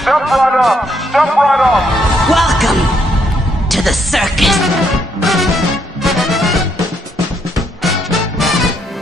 Step right up. Step right up. Welcome to the circus.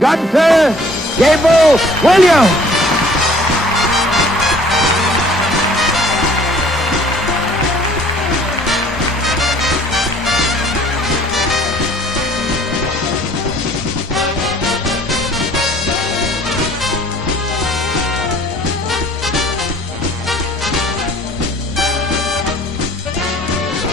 Gunther Gebel Williams.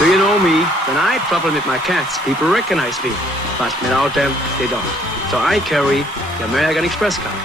Do you know me? When I with my cats, people recognize me. But without them, they don't. So I carry the American Express card.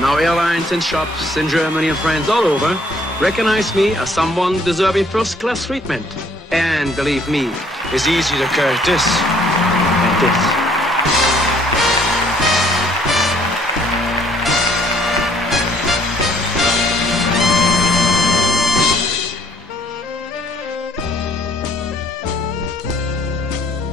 Now airlines and shops in Germany and France all over recognize me as someone deserving first-class treatment. And believe me, it's easy to carry this and this.